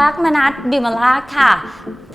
ตั๊กมนัสบิมลาค่ะ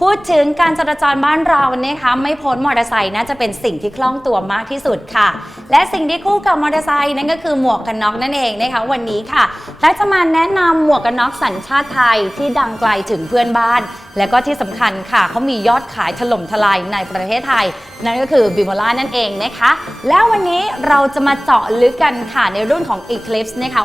พูดถึงการจราจรบ้านเรานะคะไม่พ้นมอเตอร์ไซค์น่าจะเป็นสิ่งที่คล่องตัวมากที่สุดค่ะ และสิ่งที่คู่กับมอเตอร์ไซค์นั่นก็คือหมวกกันน็อกนั่นเองนะคะวันนี้ค่ะและจะมาแนะนำหมวกกันน็อกสัญชาติไทยที่ดังไกลถึงเพื่อนบ้าน และก็ที่สำคัญค่ะเขามียอดขายถล่มทลายในประเทศไทย นั่นก็คือบิมล่านั่นเองนะคะ แล้ววันนี้เราจะมาเจาะลึกกันค่ะในรุ่นของ Eclipse นะคะ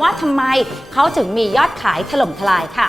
ว่าทำไมเขาถึงมียอดขายถล่มทลายค่ะ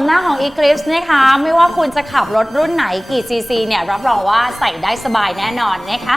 มหน้าของ Eclipse นะคะ ไม่ว่าคุณจะขับรถรุ่นไหนกี่ซีซีเนี่ยรับรองว่าใส่ได้สบายแน่นอนนะคะ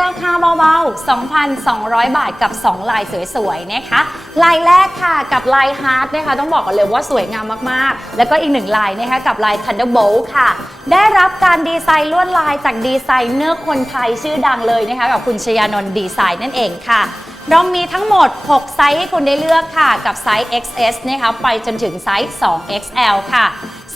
ราคาเบาๆ 2,200 บาทกับ 2 ลายสวยๆนะคะ ลายแรกค่ะกับลายฮาร์ดนะคะต้องบอกกันเลยว่าสวยงามมากๆ แล้วก็อีกหนึ่งลายนะคะกับลาย Thunderbolt ค่ะ ได้รับการดีไซน์ลวดลายจากดีไซเนอร์คนไทยชื่อดังเลยนะคะกับคุณชยานนท์ดีไซน์นั่นเองค่ะ เรามีทั้งหมด 6 ไซส์ให้คุณได้เลือกค่ะ กับไซส์ XS นะคะไปจนถึงไซส์ 2XL ค่ะ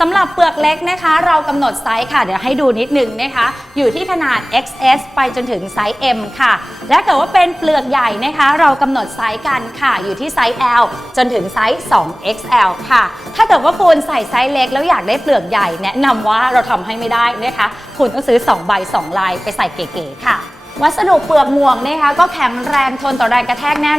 สำหรับเปลือกเล็กนะคะ เรากำหนดไซส์ค่ะ เดี๋ยวให้ดูนิดนึงนะคะ อยู่ที่ขนาด XS ไปจนถึงไซส์ M ค่ะ และเกิดว่าเป็นเปลือกใหญ่นะคะ เรากำหนดไซส์กันค่ะ อยู่ที่ไซส์ L จนถึงไซส์ 2XL ค่ะ ถ้าเกิดว่าคุณใส่ไซส์เล็กแล้วอยากได้เปลือกใหญ่ แนะนำว่าเราทำให้ไม่ได้นะคะ คุณต้องซื้อ 2 ใบ 2 ลายไปใส่เก๋ๆค่ะ วัสดุเปลือกหมวกนะคะก็แข็งแรงทนต่อแรงกระแทกแน่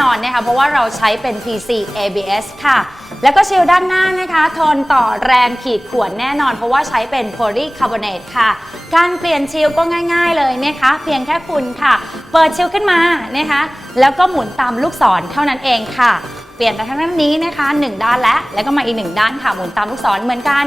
นอนนะคะเพราะว่าเราใช้เป็น PC ABS ค่ะ แล้วก็ชิลด้านหน้านะคะทนต่อแรงขีดข่วนแน่นอน เพราะว่าใช้เป็นโพลีคาร์บอเนตค่ะ การเปลี่ยนชิลก็ง่ายๆเลยนะคะเพียงแค่คุณค่ะ เปิดชิลขึ้นมานะคะแล้วก็หมุนตามลูกศรเท่านั้นเองค่ะ ปลี่ยนไปทางด้านนี้นะคะ 1 ด้านและแล้วก็มาอีก 1 ด้านค่ะหมุนตามลูกศรเหมือนกัน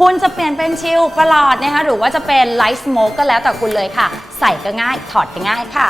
คุณจะเปลี่ยนเป็นชิลประหลอดนะคะหรือว่าจะเป็นไลท์สโมกก็แล้วแต่คุณเลยค่ะ ใส่ก็ง่ายถอดก็ง่ายค่ะ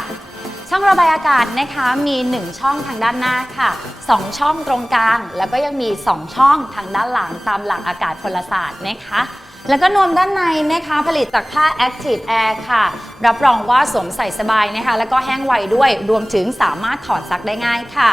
ช่องระบายอากาศนะคะมี 1 ช่องทางด้านหน้าค่ะ 2 ช่องตรงกลาง แล้วก็ยังมี 2 ช่องทางด้านหลังตามหลักอากาศพลศาสตร์นะคะ แล้วก็นวมด้านในนะคะผลิตจากผ้า Active Air ค่ะ รับรองว่าสวมใส่สบายนะคะ แล้วก็แห้งไวด้วยรวมถึงสามารถถอดซักได้ง่ายค่ะ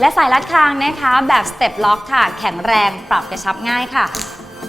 และสายรัดคางนะคะแบบสเต็ปล็อกค่ะ แข็งแรงปรับกระชับง่ายค่ะ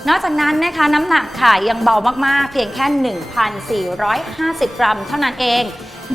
นอกจากนั้นนะคะน้ำหนักค่ะยังเบามากๆ เพียงแค่ 1,450 กรัม เท่านั้นเอง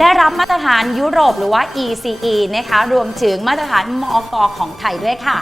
ได้รับมาตรฐานยุโรปหรือว่า ECE นะคะ รวมถึงมาตรฐานมอกของไทยด้วยค่ะ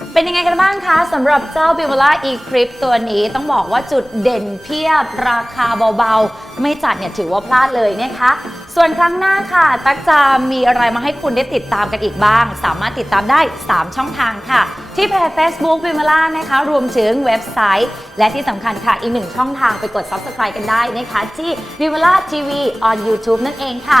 เป็นยังไงกันบ้างคะสำหรับเจ้า b i v o l a e-Crip ตัวนี้ต้องบอกว่าจุดเด่นเพียบราคาเบาๆ ไม่จัดเนี่ยถือว่าพลาดเลยนะคะ ส่วนครั้งหน้าค่ะตั๊กจะมีอะไรมาให้คุณได้ติดตามกันอีกบ้าง สามารถติดตามได้ 3 ช่องทางค่ะ ที่เพจ Facebook b i m a l a นะคะ รวมถึงเว็บไซต์ และที่สำคัญค่ะอีกหนึ่งช่องทางไปกด Subscribe กันได้นะคะ ที่ b i m a l a TV on YouTube นั่นเองค่ะ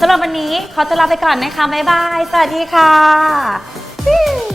สำหรับวันนี้ขอตัวลาไปก่อนนะคะ บ๊ายบาย สวัสดีค่ะ